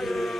Yesu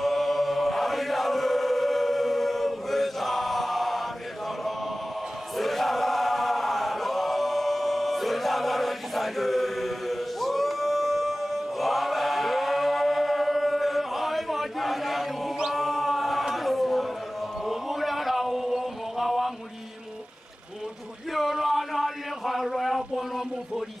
もぼり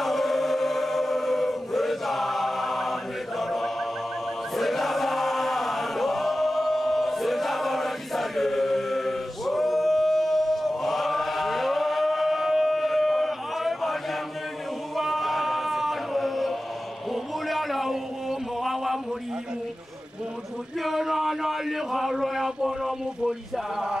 감사합니다.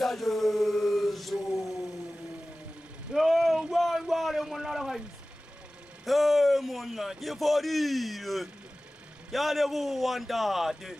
Zitawala kisa Yesu Yo, wale wale mwanala kaisi. Hey, monna, jiforire. Yale buwandade.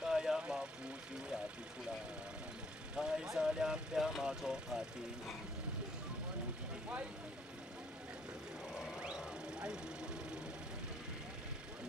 kaya mafuti atikula haisa lyampya macho atini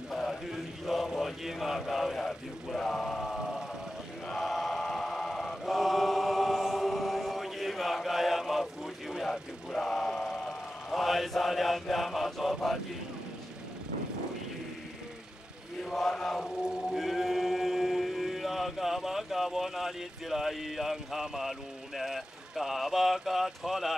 Ndaduriro jima kaya tikula jima kaya mafuti atikula haisa lyampya macho atini Iwanahu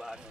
pati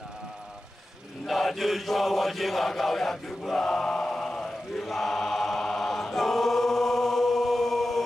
Adulito mojinganga ya pikula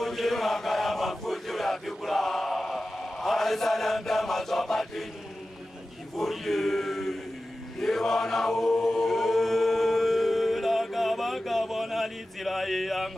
Ujinganga ya mafuju ya pikula Kaisa liampia macho pati Gabagabona litila yang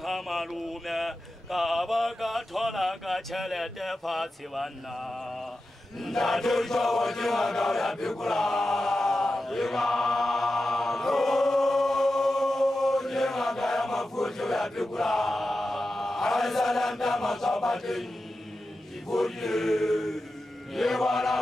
malume Gabaga thola ka chele de pasi wana Ndadilitwa wajinganga ya pikula Ujinganga ya mafuju ya pikula Aisalambia mazopatin Ifurie Iwana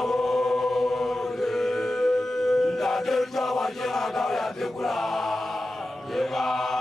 Gabagabona litila yang malume Gabaga thola ka chele de pasi wana Ndadilitwa wajinganga ya pikula Ujinganga ya mafuju ya pikula Aisalambia mazopatin Ifurie Iwana Ndadilitwa wajinganga ya pikula Yenga Yenga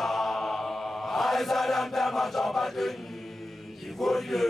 ya pikula Aizala mbe mazoba den Ivoye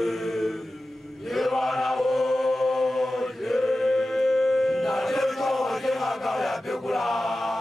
Yewana oye Ndadilitwa wajinganga ya pikula Yenga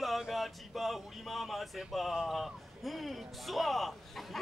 떠나가지 마 우리 마마 세바 음 쏴.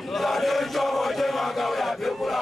나는 저걸 대마가야 배구라.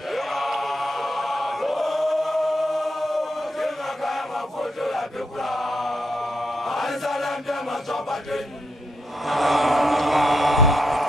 내가 너 대마가야만 보여줘야 배구라. 한 사람 자만 저받은.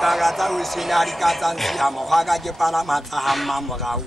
따가다 우시나리 까잔시야 모화가지 바람한테 한마모가우.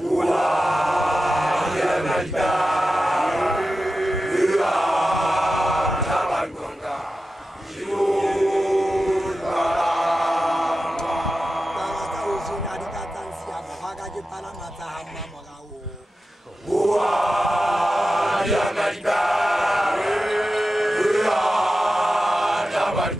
우와 예나이다.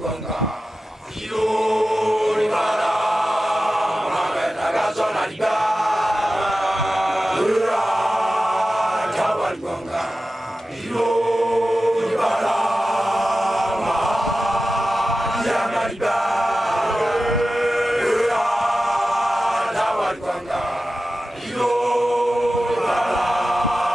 我が広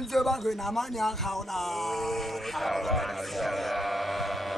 30번 그나마냐 가오다 가오다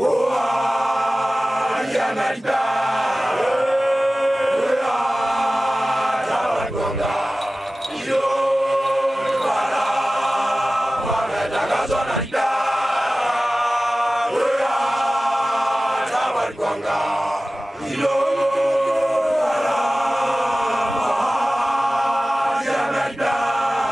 우와 야나이다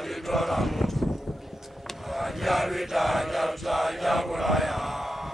likhalaja, nizamo ya pila, nizamo ya pila,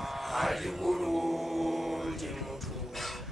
nizamo ya pila, ida,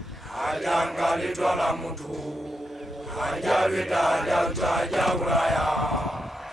dabanye, hajanga litwala mutu, hajawita hajauta jauraya,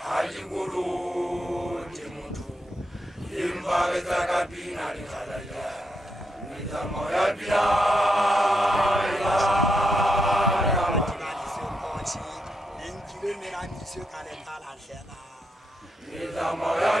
hajiguru timutu, hajanga litwala mutu, hajawita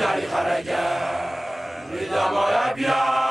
الهلال خرج نظام ربيع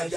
Hebu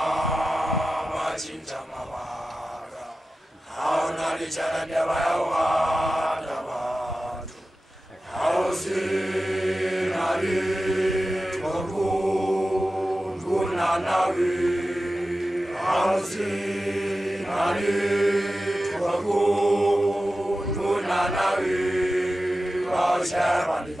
حسين عليك وكون كن علوي حسين عليك وكون كن علوي وشعب عليك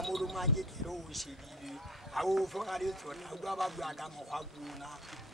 Hamudu majitiro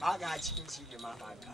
ba ka tšhintšhile maraka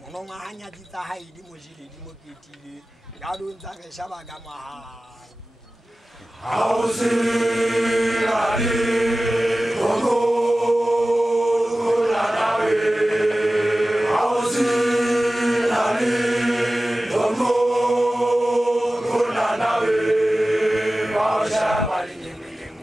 monongwa ga nyatsi tsa gaedi mojeledi mo ketile jalong tsa re šaba ka mogae ga o selale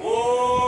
Oh!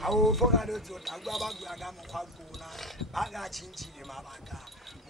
好风光的祖国，把我们夸过了，把个亲戚的嘛，把个，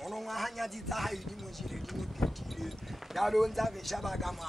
无论我汉家的，再还有你们兄弟，都团结了，要论咱们先把干吗？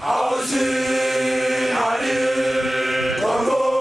好兄弟，多罗。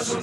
Azul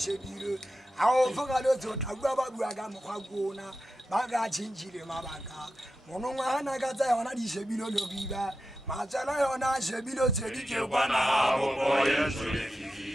shebire aofokalo dzotagwa vaduaka mokwagona vakachinjile mabaka. Monongwana katsa yona dishebilo lokiba matsala yona shebilo tsedikekwanabo boyenzulefiki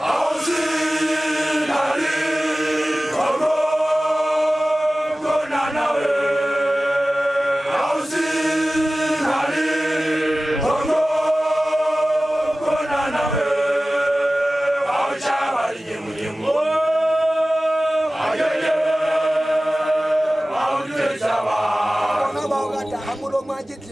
ausinali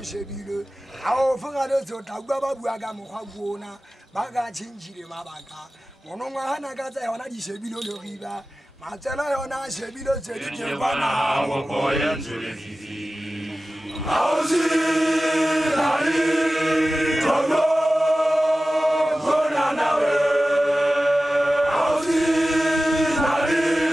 o shebile ga o fokale tsota kua ba bua ka mokgwa kona ba ka tšhentšhile mabaka. Monongwe gana ka tsa yona di shebile logiba matsela yona a shebile tshedike kwana bopo yesu le fifi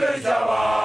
ga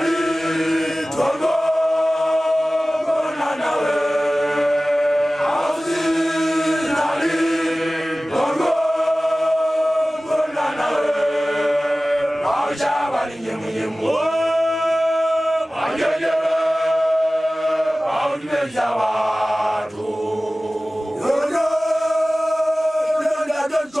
ba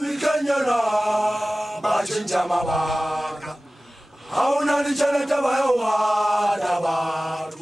mikanyana ba tšhentšha mabaka ga o na le tšhelete ba ya wada batho ga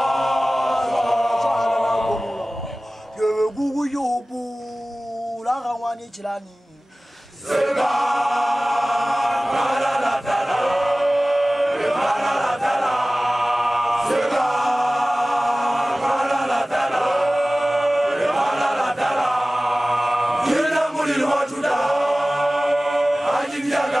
ajibiyaka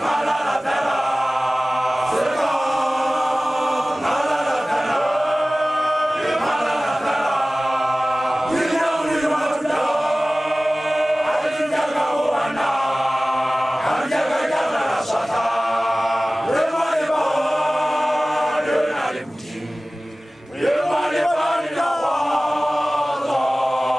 La la tela.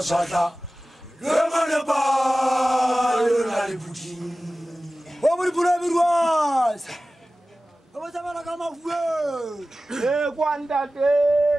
Sata, le manepa, le naliputin. wa bolipula birwasa ba ba tsamana ka mafue e kwa ntate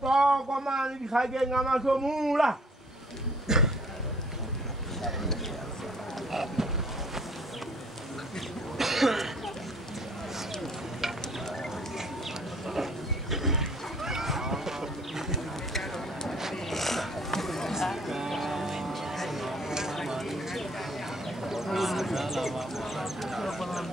tokomane dikgakeng a mahlomula. Sitibana,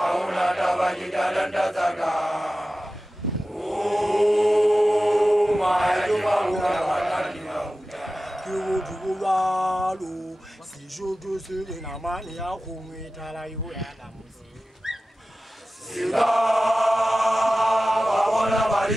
auna tabajita landa. ke boduko bjalo sejoto se le namane ya kgomo thala e boyala moseng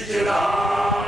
ke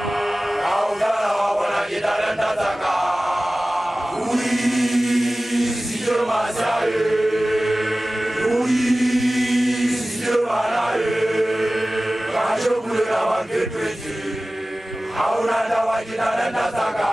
auranda wachidana ndasaka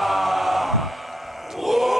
oh,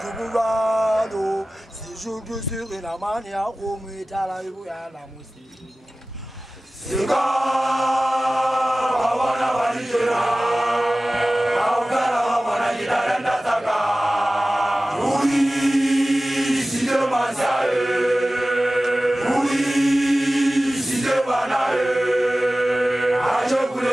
tuvuvalo zishutusukila mani yakumwitala ivuyala musisulo sika vavona vanishela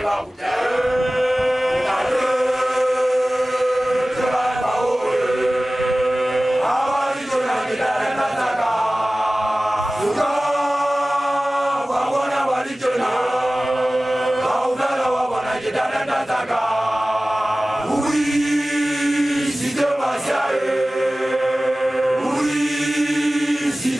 Pela.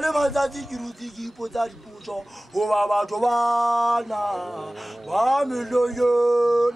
Le matsatsi ke rutse ke ipotsa dipotso goba batho bana wamiloyo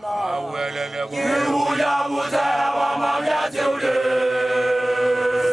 na awelele ko. Iwu ya wuta wa ma ya jewde.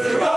Siga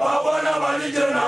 bawo na wali jena.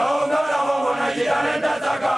Awo ngara bawo na jidane dataka.